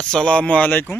আসসালামু আলাইকুম।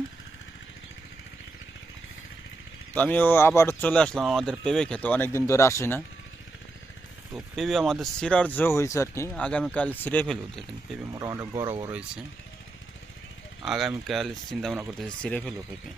তো আমিও আবার চলে আসলাম আমাদের পেঁপে খেতে অনেকদিন ধরে আসি না। তো পেঁপে আমাদের সিরার জো হয়েছে আর কি। আগামীকাল ছিঁড়ে ফেলব দেখেন পেঁপে মোটামুটি বড় বড় হয়েছে। আগামীকাল ভাবনা করতেছে ছিঁড়ে ফেলব পেঁপে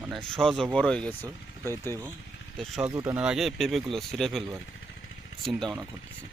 মানে সহজও বড় হয়ে গেছে, ওটাই তো সহজ উঠানোর আগে পেঁপেগুলো ছিঁড়ে ফেলব আর কি। ভাবনা করতেছি।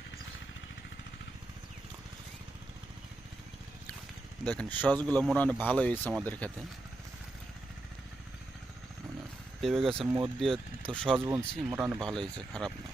দেখেন, সসগুলো মোটামুটি ভালো হয়েছে আমাদের খেতে। মানে পেঁপে গাছের মধ্যে দিয়ে তো সস বুনছি মোটামুটি ভালো হয়েছে, খারাপ না।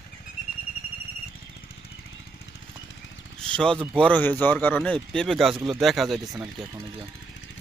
সস বড় হয়ে যাওয়ার কারণে পেঁপে গাছগুলো দেখা যাইতেছে না আর কি এখন যে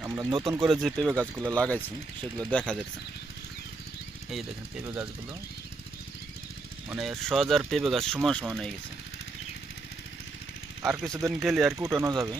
আমরা নতুন করে যে পেঁপে গাছগুলো লাগাইছি, সেগুলো দেখা যাচ্ছে এই দেখেন পেঁপে গাছগুলো মানে সজ আর পেঁপে গাছ সমান সমান হয়ে গেছে। আর কিছুদিন গেলে আর কি উঠানো যাবে।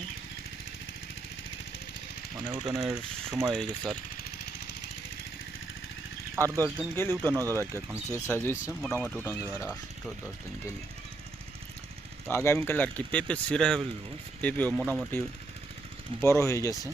মানে উঠানোর সময় হয়ে গেছে আর। আর দশ দিন গেলে উঠানো যাবে আর কি এখন, যে সাইজ হয়েছে, মোটামুটি উঠানো যাবে আর আট দশ দিন গেলে। তো আগামীকাল আর কি পেঁপে সিরা হয়ে ফেলব পেঁপেও মোটামুটি বড় হয়ে গেছে।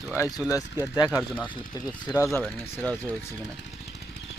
তো আই চলে আজকে আর দেখার জন্য আসলে পেঁপে সিরা যাবে না সিরা হয়েছে কিনা।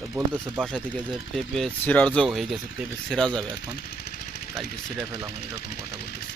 তো বলতেছে বাসা থেকে যে পেঁপে জো হয়ে গেছে, পেঁপে সিরা যাবে এখন। কালকে সিরা ফেলাম, এরকম কথা বলতেছে।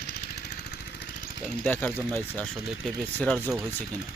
কারণ দেখার জন্য আইছি আসলে পেঁপে জো হয়েছে কিনা।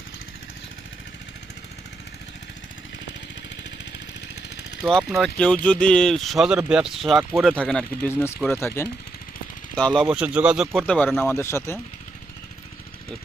তো আপনারা কেউ যদি সজের ব্যবসা করে থাকেন আর কি বিজনেস করে থাকেন, তাহলে অবশ্যই যোগাযোগ করতে পারেন আমাদের সাথে।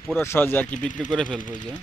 পুরো সহজে আর কি বিক্রি করে ফেলব যে।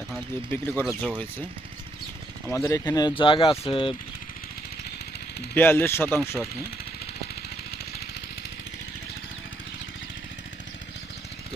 এখন আর কি বিক্রি করার যোগ হয়েছে। আমাদের এখানে জায়গা আছে বিয়াল্লিশ শতাংশ আর কি।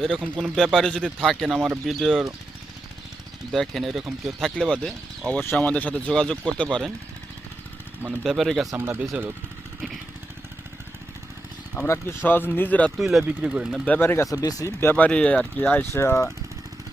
এরকম কোনো ব্যাপারে যদি থাকেন আমার ভিডিওর, দেখেন এরকম কেউ থাকলে বাদে অবশ্যই আমাদের সাথে যোগাযোগ করতে পারেন। মানে ব্যাপারের কাছে আমরা বেঁচে লোক। আমরা কি সহজ নিজেরা তুইলে বিক্রি করি না? ব্যাপারের কাছে বেশি। ব্যাপারী আর কি আইসা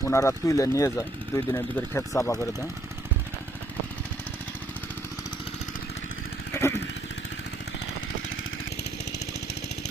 ওনারা তুইলে নিয়ে যায়। দুই দিনের ভিতরে ক্ষেত চাপা করে দেয়।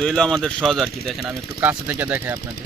তো এলো আমাদের সহজ আর কি, দেখেন, আমি একটু কাছে থেকে দেখাই আপনাকে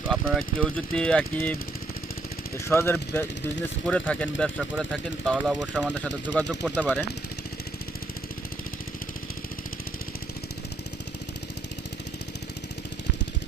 তো আপনারা কেউ যদি আর কি এই সহজের বিজনেস করে থাকেন, ব্যবসা করে থাকেন, তাহলে অবশ্যই আমাদের সাথে যোগাযোগ করতে পারেন।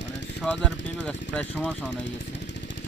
মানে সহজ আর পেঁপে গাছ প্রায় সমান সমান হয়ে গেছে।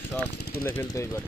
সহজ তুলে ফেলতেই পারে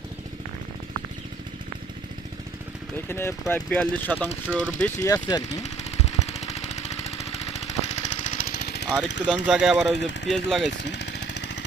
এখানে প্রায় বিয়াল্লিশ শতাংশর বেশি আছে আর কি। আর একটু দাম জায়গায় আবার ওই যে পেঁয়াজ লাগাইছি।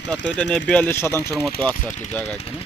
তাতে ওইটা নিয়ে বিয়াল্লিশ শতাংশের মতো আছে আর কি জায়গা এখানে।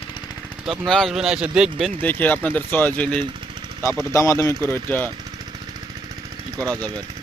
তো আপনারা আসবেন, এসে দেখবেন, দেখে আপনাদের চয়েস হইলে তারপরে দামাদামি করে ওইটা কি করা যাবে আর কি।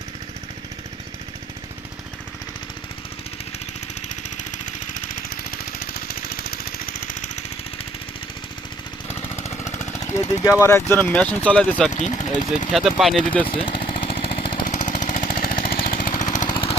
এদিকে আবার একজনের মেশিন চালাই দিচ্ছে আর কি, এই যে খেতে পানি দিতেছে।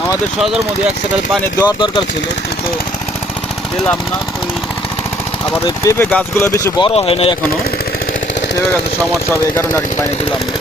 আমাদের সহজের মধ্যে এক সাইডে পানি দেওয়ার দরকার ছিল, কিন্তু দিলাম না। ওই আমাদের পেঁপে গাছগুলো বেশি বড় হয় না এখনও পেঁপে গাছের সমস্যা হবে, এই কারণে আর কি পানি দিলাম না।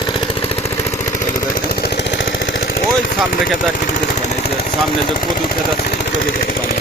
ওই সামনে খেতে আর কি দিতে পানি সামনে যে কদু খেতে আছে কদু খেতে পানি।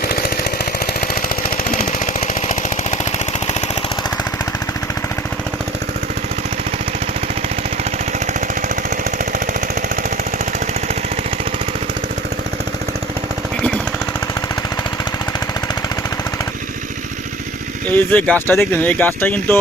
এই যে গাছটা দেখতেছেন, এই গাছটা কিন্তু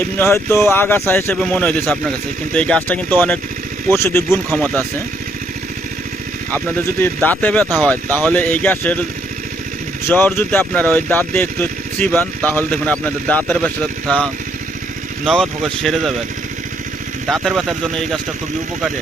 এমনি হয়তো আগাছা হিসেবে মনে হইতেছে আপনার কাছে, কিন্তু এই গাছটা কিন্তু অনেক ঔষধি গুণ ক্ষমতা আছে। আপনাদের যদি দাঁতে ব্যথা হয়, তাহলে এই গাছের জ্বর যদি আপনারা ওই দাঁত দিয়ে একটু চিবান, তাহলে দেখুন আপনাদের দাঁতের ব্যথা নগদ ফকত সেরে যাবে দাঁতের ব্যথার জন্য এই গাছটা খুবই উপকারী।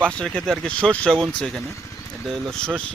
পাশের ক্ষেত্রে আর কি শস্য বুনছে এখানে। এটা হলো শস্য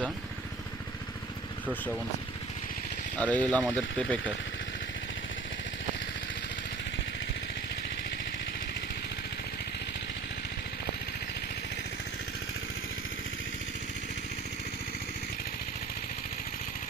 আর এই হলো আমাদের পেঁপে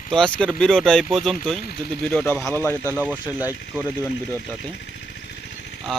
তো আজকের ভিডিওটা এই পর্যন্তই। যদি ভিডিওটা ভালো লাগে তাহলে অবশ্যই লাইক করে দিবেন ভিডিওটাতে।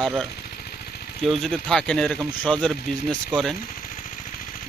আর কেউ যদি থাকেন এরকম সহজের বিজনেস করেন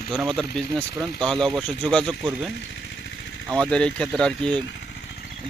ধনেপাতার বিজনেস করেন, তাহলে অবশ্যই যোগাযোগ করবেন। আমাদের এই ক্ষেত্রে আর কি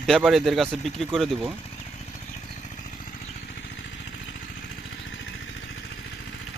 ব্যাপারীদের কাছে বিক্রি করে দেব।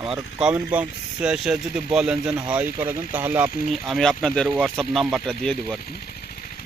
আমার কমেন্ট বক্সে এসে যদি বলেন যে হয় করে দেন, তাহলে আপনি, আমি আপনাদের হোয়াটসঅ্যাপ নাম্বারটা দিয়ে দেবো আর কি,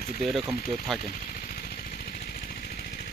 যদি এরকম কেউ থাকেন।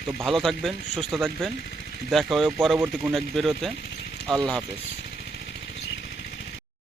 তো ভালো থাকবেন, সুস্থ থাকবেন, দেখা হবে পরবর্তী কোনো এক বেরোতে আল্লাহ হাফেজ।